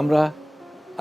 আমরা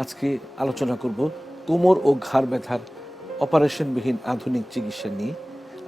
আজকে আলোচনা করব কোমর ও ঘাড় ব্যথার অপারেশনবিহীন আধুনিক চিকিৎসা নিয়ে।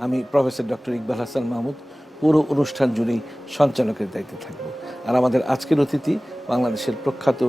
আমি প্রফেসর ডক্টর ইকবাল হাসান মাহমুদ, পুরো অনুষ্ঠান জুড়েই সঞ্চালকের দায়িত্বে থাকব। আর আমাদের আজকের অতিথি বাংলাদেশের প্রখ্যাত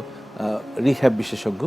রিহ্যাব বিশেষজ্ঞ,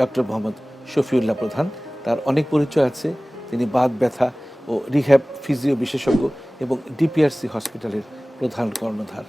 ডক্টর মোহাম্মদ শফিউল্লাহ প্রধান। তার অনেক পরিচয় আছে। তিনি বাদ ব্যথা ও রিহ্যাব ফিজিও বিশেষজ্ঞ এবং ডিপিআরসি হসপিটালের প্রধান কর্ণধার।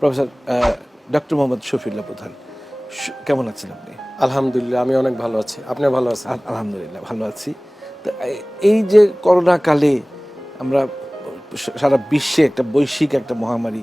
প্রফেসর ডক্টর মোহাম্মদ শফিউল্লাহ প্রধান কেমন আছেন আপনি? আলহামদুলিল্লাহ আমি অনেক ভালো আছি। আপনি ভালো আছেন? আলহামদুলিল্লাহ ভালো আছি। তো এই যে করোনা কালে আমরা সারা বিশ্বে একটা বৈশ্বিক একটা মহামারী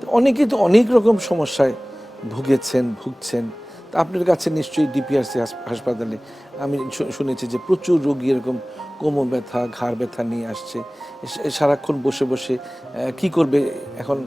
তো অনেকেই তো অনেক রকম সমস্যায় ভুগেছেন ভুগছেন। তা আপনার কাছে নিশ্চয়ই ডিপিআরসি হাসপাতালে আমি শুনেছি যে প্রচুর রোগী এরকম কোমর ব্যথা ঘাড় ব্যথা নিয়ে আসছে। সারাক্ষণ বসে বসে কি করবে? এখন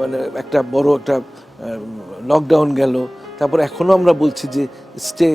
মানে একটা বড় একটা লকডাউন গেল। তারপর এখনও আমরা বলছি যে স্টে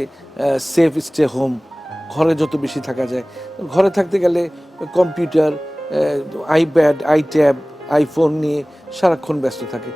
সেফ স্টে হোম ঘরে যত বেশি থাকা যায়। ঘরে থাকতে গেলে computer iPad i tab iPhone নিয়ে সারাক্ষণ ব্যস্ত থাকে।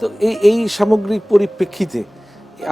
তো এই এই সামগ্রিক পরিপ্রেক্ষিতে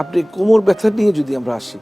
আপনি কোমর ব্যথা নিয়ে যদি আমরা আসি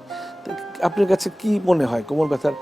আপনার কাছে কি মনে হয়? কোমর ব্যথার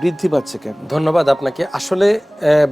বৃদ্ধি পাচ্ছে কেন? ধন্যবাদ আপনাকে। আসলে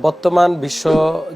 বর্তমান বিশ্ব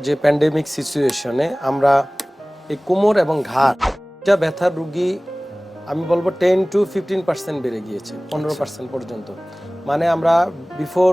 যে প্যান্ডেমিক সিচুয়েশনে আমরা এই কোমর এবং ঘাড় যা ব্যথার রুগী আমি বলব টেন টু ফিফটিন পার্সেন্ট বেড়ে গিয়েছে পনেরো পার্সেন্ট পর্যন্ত। মানে আমরা বিফোর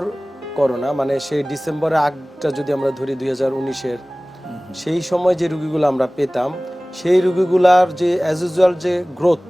করোনা মানে সেই ডিসেম্বরের আগটা যদি আমরা ধরি দুই হাজার উনিশের সেই সময় যে রুগীগুলো আমরা পেতাম সেই রুগীগুলার যে অ্যাজ ইউজুয়াল যে গ্রোথ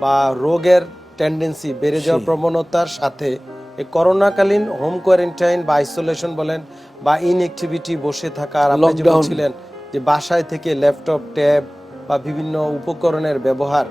বা রোগের টেন্ডেন্সি বেড়ে যাওয়ার প্রবণতার সাথে এই করোনাকালীন হোম কোয়ারেন্টাইন বা আইসোলেশন বলেন বা ইনএক্টিভিটি বসে থাকা আর আপনি যে বলছিলেন যে বাসায় থেকে ল্যাপটপ ট্যাব বা বিভিন্ন উপকরণের ব্যবহার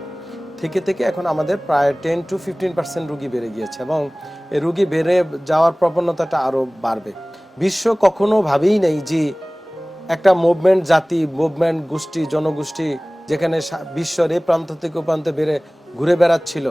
থেকে থেকে এখন আমাদের প্রায় টেন টু ফিফটিন পার্সেন্ট রুগী বেড়ে গিয়েছে এবং রুগী বেড়ে যাওয়ার প্রবণতাটা আরও বাড়বে। বিশ্ব কখনো ভাবেই নেই যে একটা মুভমেন্ট জাতি মুভমেন্ট গোষ্ঠী, জনগোষ্ঠী যেখানে বিশ্বর এই প্রান্ত থেকে প্রান্তে বেড়ে ঘুরে বেড়াচ্ছিল,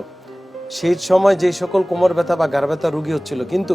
সেই সময় যে সকল কোমর ব্যথা বা ঘাড় ব্যথা রুগী হচ্ছিল, কিন্তু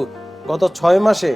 গত ছয় মাসে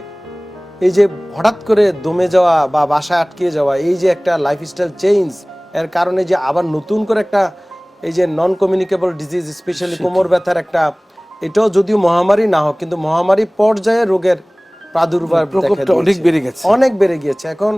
এই যে হঠাৎ করে দমে যাওয়া বা বাসায় আটকে যাওয়া, এই যে একটা লাইফস্টাইল চেঞ্জ এর কারণে যে আবার নতুন করে একটা এই যে নন কমিউনিকেবল ডিজিজ স্পেশালি কোমর ব্যথার একটা এটাও যদিও মহামারী না হোক কিন্তু মহামারী পর্যায়ে রোগের প্রাদুর্ভাব অনেক বেড়ে গেছে। অনেক বেড়ে গিয়েছে। এখন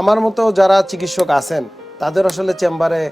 আমার মতো যারা চিকিৎসক আছেন তাদের আসলে চেম্বারে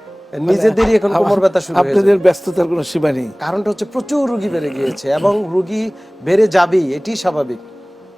নিজেদেরই এখন কোমর ব্যথা শুরু আপনাদের ব্যস্ততার কোনো সীমা নেই। কারণটা হচ্ছে প্রচুর রুগী বেড়ে গিয়েছে এবং রুগী বেড়ে যাবেই এটি স্বাভাবিক।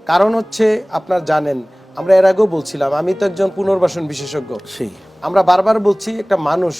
কারণ হচ্ছে আপনার জানেন আমরা এর আগেও বলছিলাম আমি তো একজন পুনর্বাসন বিশেষজ্ঞ। সেই। আমরা বারবার বলছি একটা মানুষ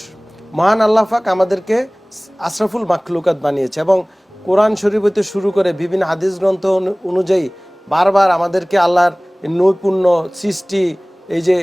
মহান আল্লাহ পাক আমাদেরকে আশরাফুল মাখলুকাত বানিয়েছে এবং কোরআন শরীফ হতে শুরু করে বিভিন্ন হাদিস গ্রন্থ অনুযায়ী বারবার আমাদেরকে আল্লাহর নৈপুণ্য সৃষ্টি এই যে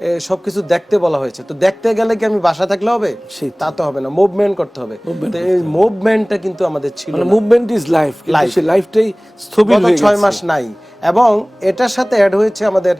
এ, সবকিছু দেখতে বলা হয়েছে। তো দেখতে গেলে কি আমি বাসা থাকলে হবে? সেই তা। তো হবে না। মুভমেন্ট করতে হবে। তো এই মুভমেন্টটা কিন্তু আমাদের ছিল মানে মুভমেন্ট ইজ লাইফ লাইফটাই স্থবির হয়ে ছয় মাস নাই। এবং এটার সাথে অ্যাড হয়েছে আমাদের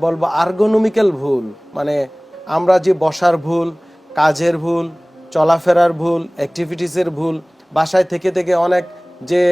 বলব আর্গোনমিক্যাল ভুল। মানে আমরা যে বসার ভুল কাজের ভুল চলাফেরার ভুল অ্যাক্টিভিটিসের ভুল বাসায় থেকে থেকে অনেক যে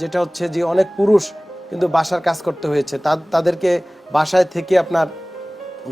যেটা হচ্ছে যে অনেক পুরুষ কিন্তু বাসার কাজ করতে হয়েছে। তাদেরকে বাসায় থেকে আপনার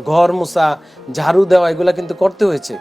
ঘর মোছা ঝাড়ু দেওয়া এগুলা কিন্তু করতে হয়েছে।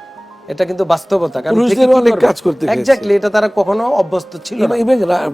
এটা কিন্তু বাস্তবতা। কারণ অনেক কাজ করতে। Exactly, এটা তারা কখনো অভ্যস্ত ছিল না।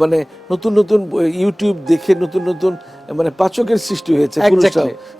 মানে নতুন নতুন ইউটিউব দেখে নতুন নতুন মানে পাচকের সৃষ্টি হয়েছে.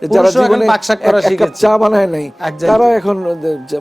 যারা জীবনে এক- এক কাপ চা বানায় নাই তারা এখন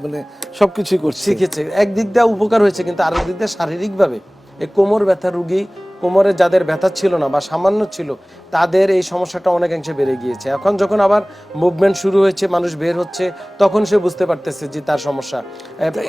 মানে সবকিছুই করছে। শিখেছে। একদিক দিয়ে উপকার হয়েছে কিন্তু আরেক দিক দিয়ে শারীরিকভাবে এই কোমর ব্যথা রুগী কোমরে যাদের ব্যথা ছিল না বা সামান্য ছিল তাদের এই সমস্যাটা অনেকাংশে বেড়ে গিয়েছে এখন যখন আবার মুভমেন্ট শুরু হয়েছে মানুষ বের হচ্ছে তখন সে বুঝতে পারতেছে যে তার সমস্যা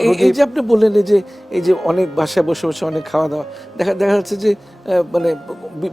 এই- যে আপনি বললেন যে এই যে অনেক বাসায় বসে বসে অনেক খাওয়া দাওয়া দেখা দেখা যাচ্ছে যে মানে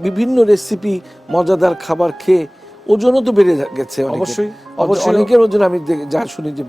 বিভিন্ন রেসিপি মজাদার খাবার খেয়ে ওজনও তো বেড়ে গেছে অবশ্যই, অবশ্যই। অনেকের ওজন আমি যা শুনি যে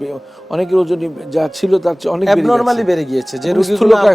অনেকের ওজন যা ছিল তার চেয়ে অনেক। অ্যাবনর্মালি বেড়ে গিয়েছে যে এবং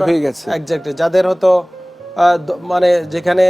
হয়ে গেছে। এক্স্যাক্টলি যাদের হয়তো মানে যেখানে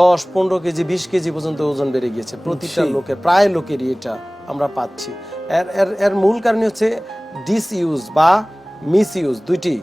দশ পনেরো কেজি বিশ কেজি পর্যন্ত ওজন বেড়ে গিয়েছে। প্রতিটা লোকের প্রায় লোকেরই এটা আমরা পাচ্ছি। এর এর এর মূল কারণ হচ্ছে ডিস ইউজ বা মিস ইউজ দুইটি।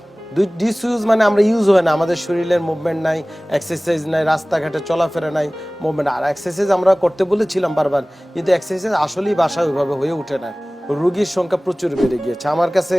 ডিস ইউজ মানে আমরা ইউজ হয় না। আমাদের শরীরের মুভমেন্ট নাই এক্সারসাইজ নাই রাস্তাঘাটে চলাফেরা নাই মুভমেন্ট আর এক্সারসাইজ আমরা করতে বলেছিলাম বারবার কিন্তু এক্সারসাইজ আসলেই বাসায় ওইভাবে হয়ে ওঠে না। রুগীর সংখ্যা প্রচুর বেড়ে গিয়েছে। আমার কাছে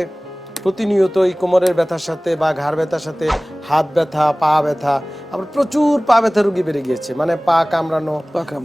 প্রতিনিয়ত এই কোমরের ব্যথার সাথে বা ঘাড় ব্যথার সাথে হাত ব্যথা পা ব্যথা আমরা প্রচুর পা ব্যথা রোগী বেড়ে গিয়েছে। মানে পা কামড়ানো।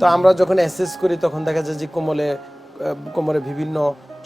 তো আমরা যখন অ্যাসেস করি তখন দেখা যায় যে কোমলে কোমরে বিভিন্ন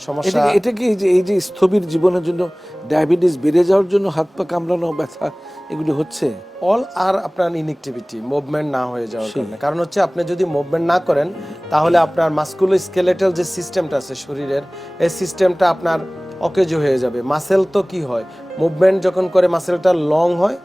সমস্যা এটা এটা কি যে এই যে স্থবির জীবনের জন্য ডায়াবেটিস বেড়ে যাওয়ার জন্য হাত পা কামড়ানো ব্যথা এগুলি হচ্ছে? অল আর আপনার ইনএক্টিভিটি মুভমেন্ট না হয়ে যাওয়ার কারণে। কারণ হচ্ছে আপনি যদি মুভমেন্ট না করেন তাহলে আপনার মাস্কুলো স্কেলেটাল যে সিস্টেমটা আছে শরীরের এই সিস্টেমটা আপনার অকেজো হয়ে যাবে। মাসেল তো কি হয়? মুভমেন্ট যখন করে মাসেলটা লং হয়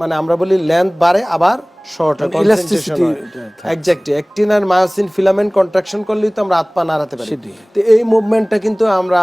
মানে আমরা বলি লেন্থ বাড়ে আবার শর্ট হয় মানে কনসেন্ট্রেশন হয়। টা থাকে। এক্স্যাক্টলি অ্যাক্টিন আর মায়োসিন ফিলামেন্ট কন্ট্রাকশন করলেই তো আমরা হাত পা নাড়াতে পারি। তো এই মুভমেন্টটা কিন্তু আমরা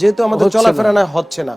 যেহেতু আমাদের চলাফেরা না। হচ্ছে না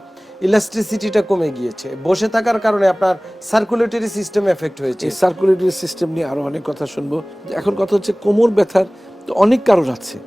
ইলাস্ট্রিসিটিটা কমে গিয়েছে। বসে থাকার কারণে আপনার সার্কুলেটরি সিস্টেম এফেক্ট হয়েছে। সার্কুলেটরি সিস্টেম নিয়ে আরও অনেক কথা শুনব। এখন কথা হচ্ছে কোমর ব্যথার তো অনেক কারণ আছে।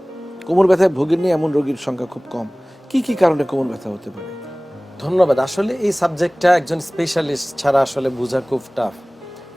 কোমর ব্যথায় ভোগেননি এমন রোগীর সংখ্যা খুব কম। কি কি কারণে কোমর ব্যথা হতে পারে? ধন্যবাদ। আসলে এই সাবজেক্টটা একজন স্পেশালিস্ট ছাড়া আসলে বোঝা খুব টাফ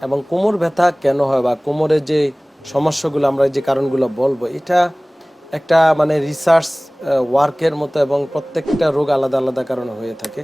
এবং কোমর ব্যথা কেন হয় বা কোমরের যে সমস্যাগুলো আমরা যে কারণগুলো বলব এটা একটা মানে রিসার্চ ওয়ার্কের মতো এবং প্রত্যেকটা রোগ আলাদা আলাদা কারণে হয়ে থাকে।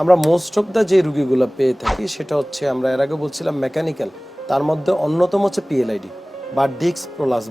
আমরা মোস্ট অফ দ্য যে রুগীগুলো পেয়ে থাকি সেটা হচ্ছে আমরা এর আগে বলছিলাম মেকানিক্যাল তার মধ্যে অন্যতম হচ্ছে পিএলআইডি বা ডিক্স প্রোলাস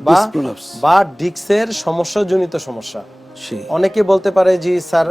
বা ডিক্সের সমস্যাজনিত সমস্যা। অনেকে বলতে পারে যে স্যার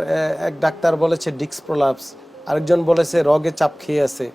এক ডাক্তার বলেছে ডিক্স প্রলাপস আরেকজন বলেছে রগে চাপ খেয়ে আছে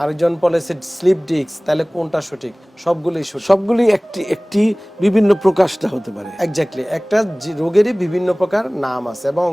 আরেকজন বলেছে স্লিপ ডিক্স তাহলে কোনটা সঠিক? সবগুলোই সঠিক। সবগুলি একটি একটি বিভিন্ন প্রকাশটা হতে পারে। এক্স্যাক্টলি একটা রোগেরই বিভিন্ন প্রকার নাম আছে এবং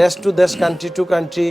দেশ টু দেশ কান্ট্রি টু কান্ট্রি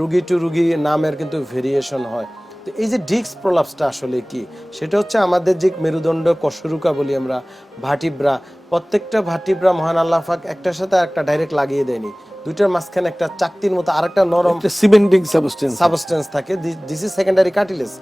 রুগী টু রুগী নামের কিন্তু ভেরিয়েশন হয়। তো এই যে ডিক্স প্রলাপসটা আসলে কি? সেটা হচ্ছে আমাদের যে মেরুদণ্ড কশরুকা বলি আমরা ভাটিব্রা প্রত্যেকটা ভাটিব্রা মহান আল্লাহ পাক একটার সাথে একটা ডাইরেক্ট লাগিয়ে দেয়নি। দুইটার মাঝখানে একটা চাকতির মতো আরেকটা নরম সিমেন্টিং সাবস্টেন্স সাবস্টেন্স থাকে। দিস ইজ সেকেন্ডারি কার্টিলেজ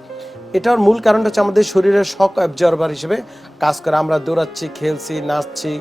এটার মূল কারণটা হচ্ছে আমাদের শরীরের শক অ্যাবজর্বার হিসেবে কাজ করে। আমরা দৌড়াচ্ছি খেলছি নাচছি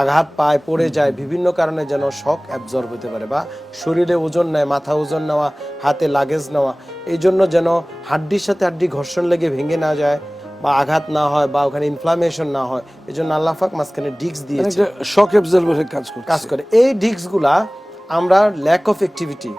আঘাত পায় পড়ে যায় বিভিন্ন কারণে যেন শক অ্যাবজর্ব হতে পারে বা শরীরে ওজন নেয় মাথা ওজন নেওয়া হাতে লাগেজ নেওয়া। এই জন্য যেন হাড্ডির সাথে হাড্ডি ঘর্ষণ লেগে ভেঙে না যায়। বা আঘাত না হয় বা ওখানে ইনফ্লামেশন না হয় এই জন্য আল্লাহাক মাঝখানে ডিস্ক দিয়েছে। একটা শক অ্যাবজর্ভারের কাজ করছে। কাজ করে। এই ডিস্কগুলা আমরা ল্যাক অফ অ্যাক্টিভিটি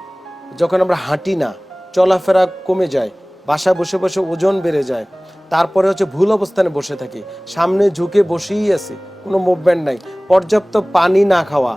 যখন আমরা হাঁটি না চলাফেরা কমে যায় বাসা বসে বসে ওজন বেড়ে যায় তারপরে হচ্ছে ভুল অবস্থানে বসে থাকি সামনে ঝুঁকে বসেই আছে কোনো মুভমেন্ট নাই পর্যাপ্ত পানি না খাওয়া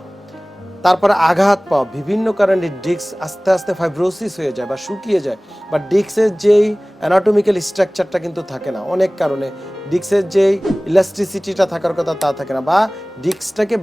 তারপরে আঘাত পাওয়া, বিভিন্ন কারণে ডিস্ক আস্তে আস্তে ফাইব্রোসিস হয়ে যায় বা শুকিয়ে যায়। বা ডিস্কের যেই অ্যানাটমিক্যাল স্ট্রাকচারটা কিন্তু থাকে না, অনেক কারণে ডিস্কের যেই ইলাস্ট্রিসিটিটা থাকার কথা তা থাকে না। বা ডিস্কটাকে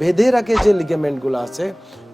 বেঁধে রাখে যে লিগামেন্টগুলো আছে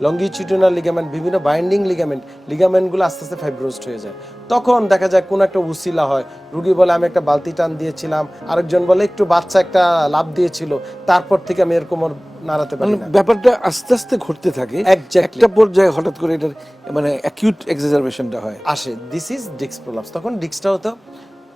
লঙ্গিচিউডিনাল লিগামেন্ট বিভিন্ন বাইন্ডিং লিগামেন্ট লিগামেন্টগুলো আস্তে আস্তে ফাইব্রোসড হয়ে যায়। তখন দেখা যায় কোনো একটা উসিলা হয়, রুগী বলে, আমি একটা বালতি টান দিয়েছিলাম। আরেকজন বলে, একটু বাচ্চা একটা লাভ দিয়েছিল, তারপর থেকে আমি এরকম নাড়াতে পারি মানে না ব্যাপারটা আস্তে আস্তে ঘটতে থাকে। একটা পর্যায়ে হঠাৎ করে এটার মানে অ্যাকিউট এক্সাজারবেশনটা হয়। আসে। দিস ইজ প্রলাপস তখন ডিক্সটা হতো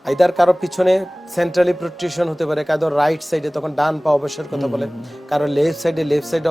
আইদার কারও পিছনে সেন্ট্রালি প্রোট্রিশন হতে পারে কারও রাইট সাইডে তখন ডান পা অবসর কথা বলে কারও লেফট সাইডে লেফট সাইডে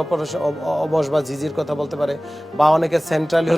অবস বা জিজির কথা বলতে পারে বা অনেকে সেন্ট্রালি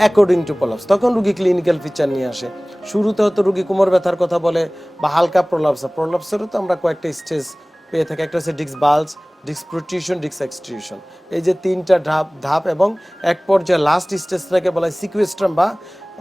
অ্যাকর্ডিং টু প্রলাপস তখন রুগী ক্লিনিক্যাল ফিচার নিয়ে আসে। শুরুতে হয়তো রুগী কোমর ব্যথার কথা বলে বা হালকা প্রলাপস প্রলাপসেরও তো আমরা কয়েকটা স্টেজ পেয়ে থাকে। একটা হচ্ছে ডিক্স বালস ডিক্স প্রোট্রিউশন ডিক্স এক্সট্রিউশন এই যে তিনটা ধাপ ধাপ এবং এক পর্যায়ে লাস্ট স্টেজটাকে বলা হয় সিকুয়েস্ট্রাম বা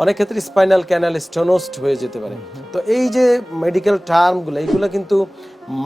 অনেক ক্ষেত্রে স্পাইনাল ক্যানাল স্টোনোস্ট হয়ে যেতে পারে। তো এই যে মেডিকেল টার্মগুলো এইগুলো কিন্তু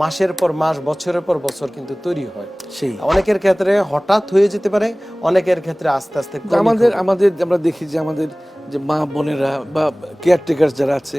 মাসের পর মাস বছরের পর বছর কিন্তু তৈরি হয়। সেই। অনেকের ক্ষেত্রে হঠাৎ হয়ে যেতে পারে অনেকের ক্ষেত্রে আস্তে আস্তে আমাদের আমাদের আমরা দেখি যে আমাদের যে মা বোনেরা বা কেয়ারটেকার যারা আছে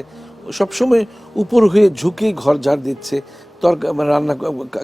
সবসময় উপর হয়ে ঝুঁকে ঘর ঝাড় দিচ্ছে। তর মানে রান্না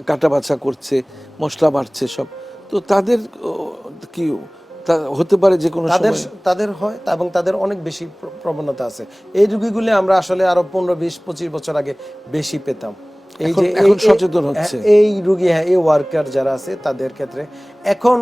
কাটা বাছা করছে মশলা বাড়ছে সব। তো তাদের কি হতে পারে যে কোনো তাদের তাদের হয় এবং তাদের অনেক বেশি প্রবণতা আছে। এই রোগীগুলি আমরা আসলে আরও পনেরো বিশ পঁচিশ বছর আগে বেশি পেতাম। এই যে এখন সচেতন হচ্ছে। এই রুগী হ্যাঁ এই ওয়ার্কার যারা আছে তাদের ক্ষেত্রে এখন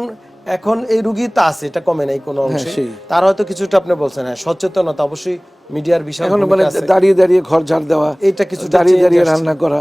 এখন এই রুগী তো আছে এটা কমে নাই কোনো অংশে। হ্যাঁ, তার হয়তো কিছুটা আপনি বলছেন হ্যাঁ সচেতনতা অবশ্যই মিডিয়ার বিষয় এখন মানে দাঁড়িয়ে দাঁড়িয়ে ঘর ঝাড় দেওয়া এটা কিছু দাঁড়িয়ে দাঁড়িয়ে রান্না করা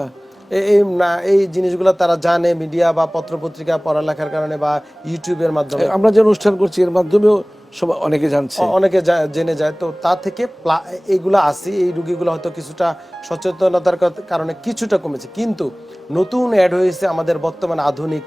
এই না এই জিনিসগুলো তারা জানে মিডিয়া বা পত্রপত্রিকা পড়ালেখার কারণে বা ইউটিউবের মাধ্যমে। আমরা যে অনুষ্ঠান করছি এর মাধ্যমেও সবাই অনেকে জানছে। অনেকে জেনে যায়। তো তা থেকে এইগুলো আসি এই রুগীগুলো হয়তো কিছুটা সচেতনতার কারণে কিছুটা কমেছে। কিন্তু নতুন অ্যাড হয়েছে আমাদের বর্তমান আধুনিক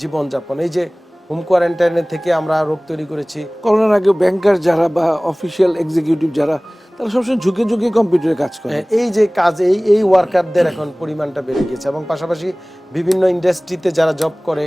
জীবনযাপন। এই যে হোম কোয়ারেন্টাইনের থেকে আমরা রোগ তৈরি করেছি। করোনার আগে ব্যাংকার যারা বা অফিসিয়াল এক্সিকিউটিভ যারা তারা সবসময় ঝুঁকে ঝুঁকে কম্পিউটারে কাজ করে। হ্যাঁ, এই যে কাজ এই এই ওয়ার্কারদের এখন পরিমাণটা বেড়ে গেছে এবং পাশাপাশি বিভিন্ন ইন্ডাস্ট্রিতে যারা জব করে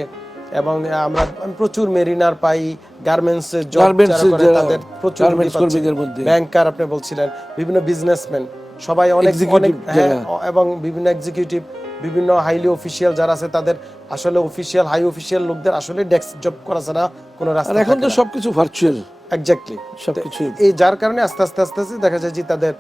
এবং আমরা প্রচুর মেরিনার পাই গার্মেন্টস জব Garments যারা এ করে তাদের প্রচুর কর্মীদের মধ্যে। ব্যাংকার আপনি বলছিলেন বিভিন্ন বিজনেসম্যান সবাই অনেক অনেক হ্যাঁ, এবং বিভিন্ন এক্সিকিউটিভ বিভিন্ন হাইলি অফিসিয়াল যারা আছে তাদের আসলে অফিসিয়াল হাই অফিসিয়াল লোকদের আসলে ডেস্ক জব করা ছাড়া কোনো রাস্তা এখন তো সবকিছু ভার্চুয়াল এক্স্যাক্টলি সবকিছু এই যার কারণে আস্তে আস্তে আস্তে আস্তে দেখা যায় যে তাদের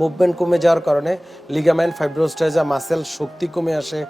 মুভমেন্ট কমে যাওয়ার কারণে লিগামেন্ট ফাইব্রোস্টাইজা মাসেল শক্তি কমে আসে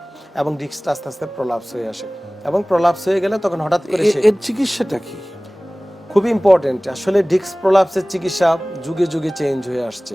এবং ডিস্কটা আস্তে আস্তে প্রলাপস হয়ে আসে। এবং প্রলাপস হয়ে গেলে তখন হঠাৎ করে এর চিকিৎসাটা কি? খুবই ইম্পর্টেন্ট আসলে ডিস্ক প্রলাপসের চিকিৎসা যুগে যুগে চেঞ্জ হয়ে আসছে।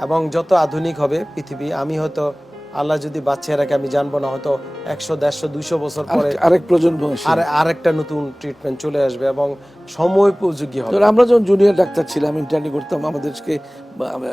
এবং যত আধুনিক হবে পৃথিবী আমি হয়তো আল্লাহ যদি বাচ্চা রাখে আমি জানব না হয়তো একশো দেড়শো দুইশো বছর পরে আরেক- প্রজন্ম আর আরেকটা নতুন ট্রিটমেন্ট চলে আসবে এবং সময় উপযোগী হবে। আমরা যখন জুনিয়র ডাক্তার ছিলাম ইন্টার্নি করতাম আমাদেরকে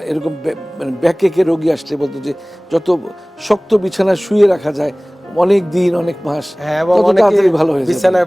এরকম বে- মানে ব্যাকেকে রোগী আসলে বলতো যে যত শক্ত বিছানায় শুয়ে রাখা যায় অনেক দিন অনেক মাস হ্যাঁ এবং অনেকে ভালো হয়ে বিছানায়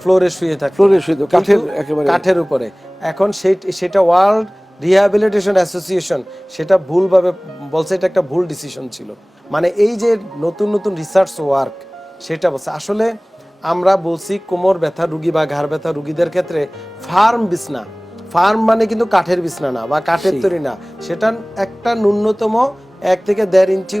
ফ্লোরে শুয়ে থাকে। ফ্লোরে শুয়ে কাঠের একেবারে- কাঠের উপরে। এখন সেই সেটা ওয়ার্ল্ড রিহ্যাবিলিটেশন অ্যাসোসিয়েশন সেটা ভুলভাবে বলছে এটা একটা ভুল ডিসিশন ছিল। মানে এই যে নতুন নতুন রিসার্চ ওয়ার্ক সেটা বলছে। আসলে আমরা বলছি কোমর ব্যথা রুগী বা ঘাড় ব্যথা রুগীদের ক্ষেত্রে ফার্ম বিছনা ফার্ম মানে কিন্তু কাঠের বিছনা না বা কাঠের তৈরি না। সেটা একটা ন্যূনতম এক থেকে দেড় ইঞ্চি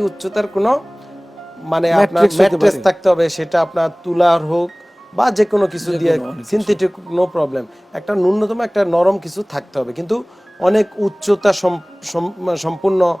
উচ্চতার কোনো মানে আপনার ম্যাট্রেস থাকতে হবে সেটা আপনার তুলার হোক বা যে কোনো কিছু দিয়ে সিনথেটিক নো প্রবলেম একটা ন্যূনতম একটা নরম কিছু থাকতে হবে। কিন্তু অনেক উচ্চতা সম- সম- সম্পূর্ণ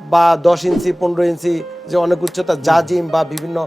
বা দশ ইঞ্চি পনেরো ইঞ্চি যে অনেক উচ্চতা জাজিম বা বিভিন্ন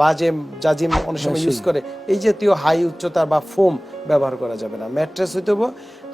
বাজেম জাজিম অনেক সময় ইউজ করে এই জাতীয় হাই উচ্চতার বা ফোম ব্যবহার করা যাবে না। ম্যাট্রেস হইতে হবে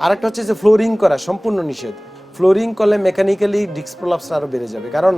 আরেকটা হচ্ছে যে ফ্লোরিং করা সম্পূর্ণ নিষেধ। ফ্লোরিং করলে মেকানিক্যালি ডিস্ক প্রলাপস আরও বেড়ে যাবে। কারণ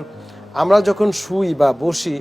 আমরা যখন শুই বা বসি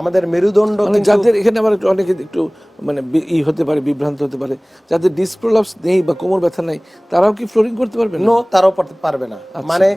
আমাদের মেরুদণ্ড মানে যাদের এখানে আবার একটু অনেকে একটু মানে ই হতে পারে বিভ্রান্ত হতে পারে যাদের ডিসপ্রোলাপস নেই বা কোমর ব্যথা নেই তারাও কি ফ্লোরিং করতে পারবে না? নো তারাও পারবে না। মানে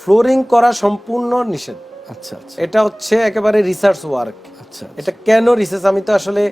ফ্লোরিং করা সম্পূর্ণ নিষেধ। আচ্ছা আচ্ছা। এটা হচ্ছে একেবারে রিসার্চ ওয়ার্ক আচ্ছা এটা কেন রিসার্চ আমি তো আসলে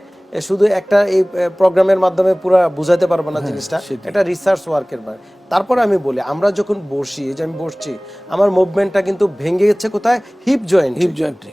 শুধু একটা এই প্রোগ্রামের মাধ্যমে পুরো বুঝাতে পারব হ্যাঁ, না জিনিসটা এটা রিসার্চ ওয়ার্কের বাইরে তারপরে আমি বলি আমরা যখন বসি এই যে আমি বসছি আমার মুভমেন্টটা কিন্তু ভেঙে গেছে কোথায়? হিপ জয়েন্ট হিপ জয়েন্টে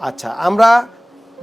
আচ্ছা আমরা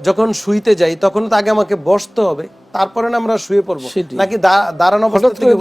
যখন শুইতে যাই তখন তো আগে আমাকে বসতে হবে। তারপরে না আমরা শুয়ে পড়ব। নাকি দাঁড়ানো অবস্থা থেকে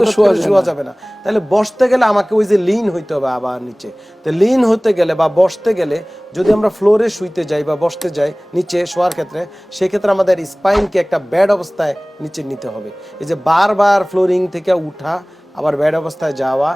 শোয়া। যাবে না। তাহলে বসতে গেলে আমাকে ওই যে লিন হইতে হবে আবার নিচে। তো লিন হতে গেলে বা বসতে গেলে যদি আমরা ফ্লোরে শুইতে যাই বা বসতে যাই নিচে শোয়ার ক্ষেত্রে সেক্ষেত্রে আমাদের স্পাইনকে একটা ব্যাড অবস্থায় নিচে নিতে হবে। এই যে বারবার ফ্লোরিং থেকে উঠা আবার ব্যাড অবস্থায় যাওয়া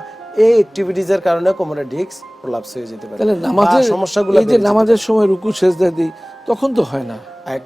এই অ্যাক্টিভিটিজের কারণে কোমরে ডিস্ক প্রলাপস হয়ে যেতে পারে। তাহলে নামাজের সমস্যাগুলো এই যে নামাজের সময় রুকু সেজদা দিই তখন তো হয় না।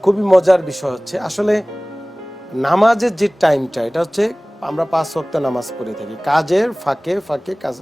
খুবই মজার বিষয় হচ্ছে। আসলে নামাজের যে টাইমটা এটা হচ্ছে আমরা পাঁচ ওয়াক্ত নামাজ পড়ে থাকি। কাজের ফাঁকে ফাঁকে কাজ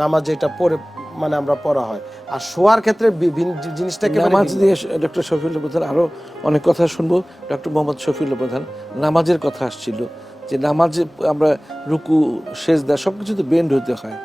নামাজ যেটা পড়ে মানে আমরা পড়া হয়। আর শোয়ার ক্ষেত্রে বিভিন্ন জিনিসটা একেবারে নামাজ। নিয়ে ডক্টর শফিউল্লাহ প্রধান আরও অনেক কথা শুনব। ডক্টর মোহাম্মদ শফিউল্লাহ প্রধান নামাজের কথা আসছিল যে নামাজে আমরা রুকু সেজদা সব কিছু তো বেন্ড হতে হয়।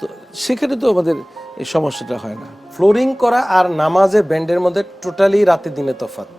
তো সেখানে তো আমাদের এই সমস্যাটা হয় না। ফ্লোরিং করা আর নামাজে ব্যান্ডের মধ্যে টোটালি রাতে দিনে তফাৎ।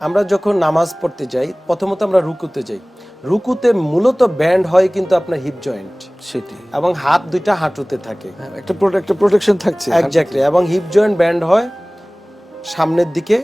আমরা যখন নামাজ পড়তে যাই প্রথমত আমরা রুকুতে যাই। রুকুতে মূলত ব্যান্ড হয় কিন্তু আপনার হিপ জয়েন্ট সেটি এবং হাত দুইটা হাঁটুতে থাকে। হ্যাঁ, একটা প্রোটেকশন থাকছে। এক্স্যাক্টলি এবং হিপ জয়েন্ট ব্যান্ড হয় সামনের দিকে।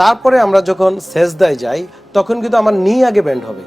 তারপরে আমরা যখন সেজদায় যাই তখন কিন্তু আমার নি আগে ব্যান্ড হবে।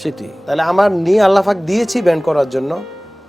সেটি তাহলে আমার নি আল্লাহাক দিয়েছি ব্যান্ড করার জন্য।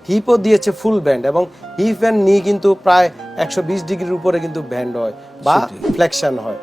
হিপও দিয়েছে ফুল ব্যান্ড এবং হিপ অ্যান্ড নি কিন্তু প্রায় একশো বিশ ডিগ্রির উপরে কিন্তু ব্যান্ড হয় বা ফ্লেকশন হয়।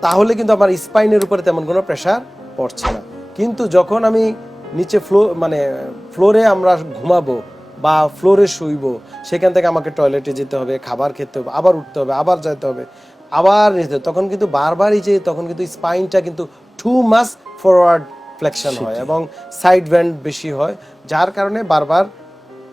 তাহলে কিন্তু আমার স্পাইনের উপরে তেমন কোনো প্রেশার পড়ছে না। কিন্তু যখন আমি নিচে ফ্লো মানে ফ্লোরে আমরা ঘুমাবো বা ফ্লোরে শুইবো সেখান থেকে আমাকে টয়লেটে যেতে হবে খাবার খেতে হবে আবার উঠতে হবে আবার যেতে হবে আবার যেতে তখন কিন্তু বারবারই যে তখন কিন্তু স্পাইনটা কিন্তু টু মাস ফরওয়ার্ড ফ্লেকশন হয় এবং সাইড ব্যান্ড বেশি হয় যার কারণে বারবার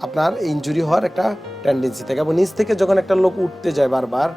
আপনার ইনজুরি হওয়ার একটা টেন্ডেন্সি থাকে এবং নিচ থেকে যখন একটা লোক উঠতে যায় বারবার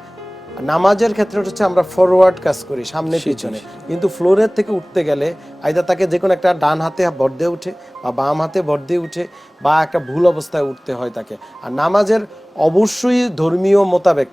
নামাজের ক্ষেত্রে হচ্ছে আমরা ফরওয়ার্ড কাজ করি সামনে পিছনে। কিন্তু ফ্লোরের থেকে উঠতে গেলে আইদা তাকে যে কোনো একটা ডান হাতে ভর দিয়ে উঠে বা বাম হাতে ভর দিয়ে উঠে বা একটা ভুল অবস্থায় উঠতে হয় তাকে। আর নামাজের অবশ্যই ধর্মীয় মোতাবেক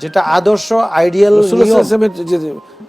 যেটা আদর্শ আইডিয়াল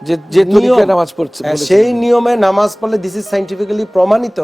যে নামাজ পড়ছে হ্যাঁ, সেই নিয়মে নামাজ পড়লে দিস ইজ সাইন্টিফিক্যালি প্রমাণিত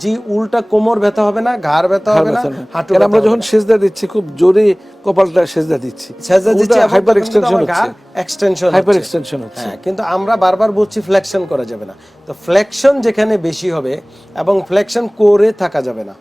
জি উল্টা কোমর ব্যথা হবে না ঘাড় ব্যথা হবে না হাঁটু আমরা যখন সেজদা দিচ্ছি খুব জোরে কপালটা সেজদা দিচ্ছি। সেজদা দিচ্ছি হাইপার এক্সটেনশন হচ্ছে। এক্সটেনশন হাইপার এক্সটেনশন হচ্ছে। হ্যাঁ কিন্তু আমরা বারবার বলছি ফ্লেকশন করা যাবে না। তো ফ্লেকশন যেখানে বেশি হবে এবং ফ্লেকশন করে থাকা যাবে না।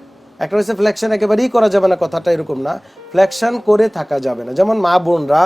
একটা হচ্ছে ফ্লেকশন একেবারেই করা যাবে না কথাটা এরকম না। ফ্লেকশন করে থাকা যাবে না। যেমন মা বোনরা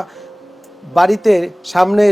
বাড়িতে সামনে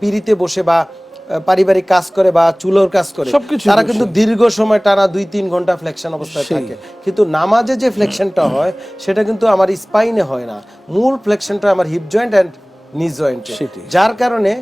পিড়িতে বসে বা পারিবারিক কাজ করে বা চুলোর কাজ করে তারা কিন্তু দীর্ঘ সময় টানা দুই তিন ঘণ্টা ফ্লেকশন অবস্থায় থাকে। কিন্তু নামাজে যে ফ্লেকশনটা হয় সেটা কিন্তু আমার স্পাইনে হয় না। মূল ফ্লেকশনটা আমার হিপ জয়েন্ট অ্যান্ড নিজ জয়েন্টে। যার কারণে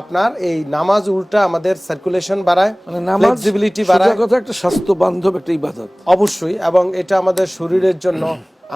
আপনার এই নামাজ উল্টা আমাদের সার্কুলেশন বাড়ায় মানে ফ্লেক্সিবিলিটি বাড়ায়। কথা একটা স্বাস্থ্য বান্ধব একটা ইবাদত। অবশ্যই এবং এটা আমাদের শরীরের জন্য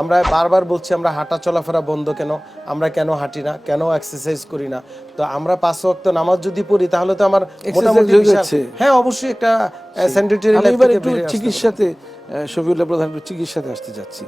আমরা বারবার বলছি আমরা হাঁটা চলাফেরা বন্ধ কেন? আমরা কেন হাঁটি না? কেন এক্সারসাইজ করি না? তো আমরা পাঁচ ওয়াক্ত নামাজ যদি পড়ি তাহলে তো আমার মোটামুটি হয়ে। হ্যাঁ অবশ্যই একটা স্যানিটারি এবার একটু। চিকিৎসাতে শফিউল্লাহ প্রধান চিকিৎসাতে আসতে যাচ্ছি।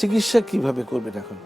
চিকিৎসা কীভাবে করবেন এখন?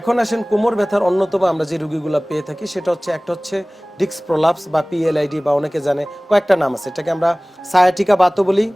এখন আসেন কোমর ব্যথার অন্যতম আমরা যে রোগীগুলো পেয়ে থাকি সেটা হচ্ছে একটা হচ্ছে ডিক্স প্রলাপস বা পিএলআইডি বা অনেকে জানে কয়েকটা নাম আছে। এটাকে আমরা সায়াটিকা বাতও বলি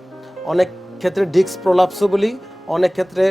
অনেক ক্ষেত্রে ডিক্স প্রলাপসও বলি অনেক ক্ষেত্রে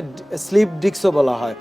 স্লিপ ডিক্সও বলা হয়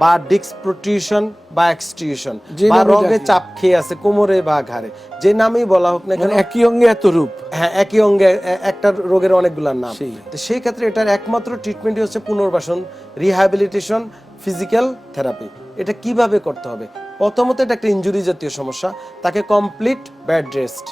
বা ডিক্স প্রোটিউশন বা এক্সটিউশন বা রগে চাপ খেয়ে আছে কোমরে বা ঘাড়ে। যে নামেই বলা হোক না কেন মানে একই অঙ্গে এত রূপ। হ্যাঁ একই অঙ্গে একটা রোগের অনেকগুলোর নাম। তো সেই ক্ষেত্রে এটার একমাত্র ট্রিটমেন্টই হচ্ছে পুনর্বাসন রিহ্যাবিলিটেশন ফিজিক্যাল থেরাপি এটা কীভাবে করতে হবে? প্রথমত এটা একটা ইনজুরি জাতীয় সমস্যা। তাকে complete bed rest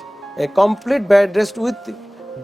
complete bed rest with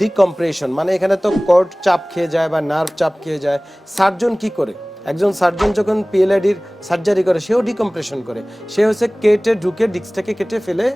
decompression মানে এখানে তো কর্ড চাপ খেয়ে যায় বা নার্ভ চাপ খেয়ে যায়। সার্জন কি করে? একজন সার্জন যখন পিএলআইডির সার্জারি করে সেও ডিকম্প্রেশন করে। সে হচ্ছে কেটে ঢুকে ডিস্কটাকে কেটে ফেলে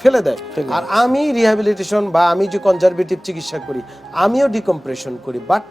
ফেলে দেয়। আর আমি রিহ্যাবিলিটেশন বা আমি যে কনজারভেটিভ চিকিৎসা করি আমিও ডিকম্প্রেশন করি। বাট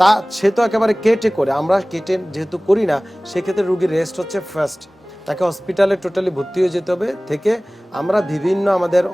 তা সে তো একেবারে কেটে করে। আমরা কেটে যেহেতু করি না সেক্ষেত্রে রুগীর রেস্ট হচ্ছে ফার্স্ট তাকে হসপিটালে টোটালি ভর্তি হয়ে যেতে হবে। থেকে আমরা বিভিন্ন আমাদের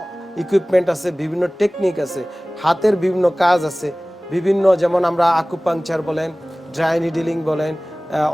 ইকুইপমেন্ট আছে, বিভিন্ন টেকনিক আছে, হাতের বিভিন্ন কাজ আছে, বিভিন্ন যেমন আমরা আকুপাংচার বলেন ড্রাই নিডিলিং বলেন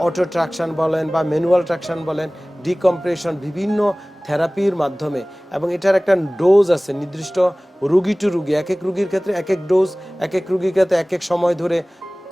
অটো ট্রাকশন বলেন বা ম্যানুয়াল ট্রাকশন বলেন ডিকম্প্রেশন বিভিন্ন থেরাপির মাধ্যমে এবং এটার একটা ডোজ আছে, নির্দিষ্ট রুগী টু রুগী, এক এক রুগীর ক্ষেত্রে এক এক ডোজ এক এক রুগীর ক্ষেত্রে এক এক সময় ধরে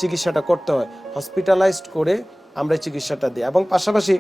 চিকিৎসাটা করতে হয়। হসপিটালাইজড করে আমরা চিকিৎসাটা দিই এবং পাশাপাশি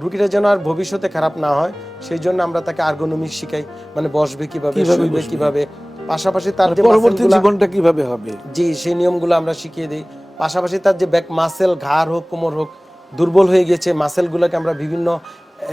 রুগীটা যেন আর ভবিষ্যতে খারাপ না হয় সেই জন্য আমরা তাকে আর্গোনমিক শিখাই মানে বসবে কীভাবে শুইবে কীভাবে। পাশাপাশি তার মানে যে পরবর্তী জীবনটা কীভাবে হবে? জি সেই নিয়মগুলো আমরা শিখিয়ে দিই। পাশাপাশি তার যে ব্যাক মাসেল ঘাড় হোক কোমর হোক দুর্বল হয়ে গেছে মাসেলগুলোকে আমরা বিভিন্ন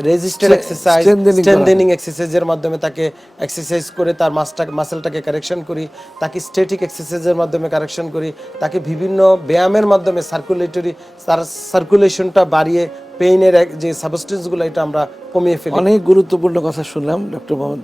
রেজিস্টার এক্সারসাইজ স্ট্রেন্থেনিং এক্সারসাইজের মাধ্যমে তাকে এক্সারসাইজ করে তার মাসটা মাসেলটাকে কারেকশন করি তাকে স্ট্যাটিক এক্সারসাইজের মাধ্যমে কারেকশন করি তাকে বিভিন্ন ব্যায়ামের মাধ্যমে সার্কুলেটরি তার সার্কুলেশনটা বাড়িয়ে পেইনের যে সাবস্টেন্সগুলো এটা আমরা কমিয়ে ফেলি। অনেক গুরুত্বপূর্ণ কথা শুনলাম ডক্টর মোহাম্মদ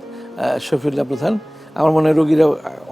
শফিউল্লাহ প্রধান। আমার মনে হয় রোগীরা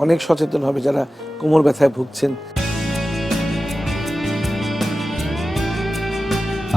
অনেক সচেতন হবে যারা কোমর ব্যথায় ভুগছেন।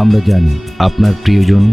আমরা জানি আপনার প্রিয়জন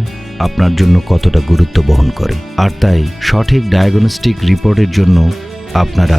আপনার জন্য কতটা গুরুত্ব বহন করে আর তাই সঠিক ডায়াগনস্টিক রিপোর্টের জন্য আপনারা